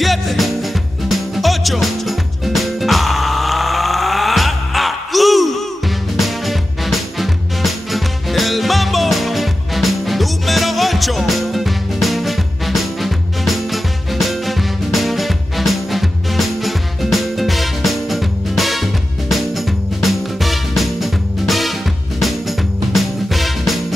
7, 8,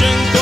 presento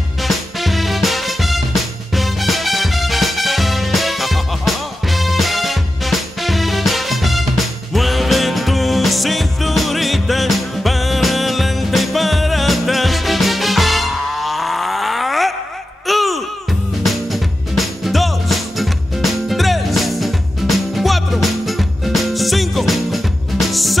So